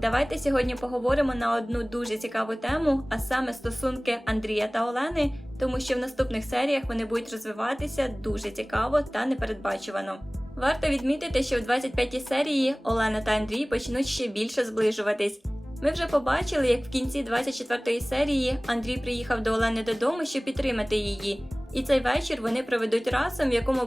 Давайте сьогодні поговоримо на одну дуже цікаву тему, а саме стосунки Андрія та Олени, тому що в наступних серіях вони будуть розвиватися дуже цікаво та непередбачувано. Варто відмітити, що в 25-й серії Олена та Андрій почнуть ще більше зближуватись. Ми вже побачили, як в кінці 24-ї серії Андрій приїхав до Олени додому, щоб підтримати її. І цей вечір вони проведуть разом, в якому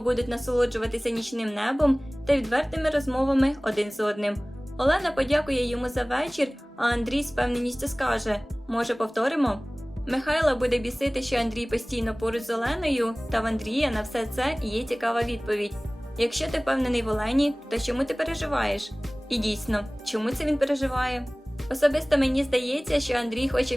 будуть насолоджуватися нічним небом та відвертими розмовами один з одним. Олена подякує йому за вечір, а Андрій з певненістю скаже: може, повторимо? Михайла буде бісити, що Андрій постійно поруч з Оленою, та в Андрія на все це є цікава відповідь. Якщо ти впевнений в Олені, то чому ти переживаєш? І дійсно, чому це він переживає? Особисто мені здається, що Андрій хоче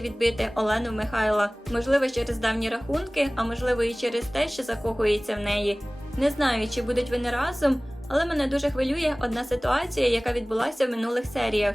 відбити Олену Михайла, можливо, через давні рахунки, а можливо і через те, що закохується в неї. Не знаю, чи будуть вони разом, але мене дуже хвилює одна ситуація, яка відбулася в минулих серіях.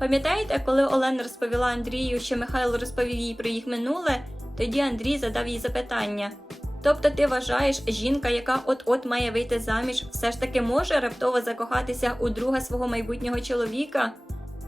Пам'ятаєте, коли Олена розповіла Андрію, що Михайло розповів їй про їх минуле, тоді Андрій задав їй запитання. Тобто ти вважаєш, жінка, яка от-от має вийти заміж, все ж таки може раптово закохатися у друга свого майбутнього чоловіка?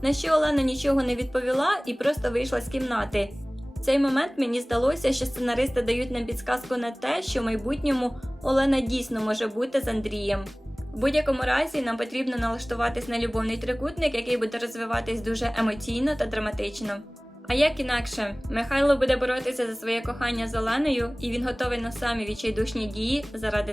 На що Олена нічого не відповіла і просто вийшла з кімнати. В цей момент мені здалося, що сценаристи дають нам підсказку на те, що в майбутньому Олена дійсно може бути з Андрієм. В будь-якому разі нам потрібно налаштуватись на любовний трикутник, який буде розвиватись дуже емоційно та драматично. А як інакше, Михайло буде боротися за своє кохання з Оленою, і він готовий на самі відчайдушні дії заради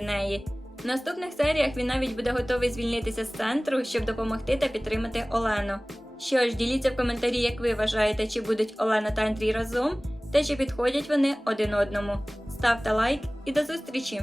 неї. В наступних серіях він навіть буде готовий звільнитися з центру, щоб допомогти та підтримати Олену. Що ж, діліться в коментарі, як ви вважаєте, чи будуть Олена та Андрій разом, та чи підходять вони один одному. Ставте лайк і до зустрічі!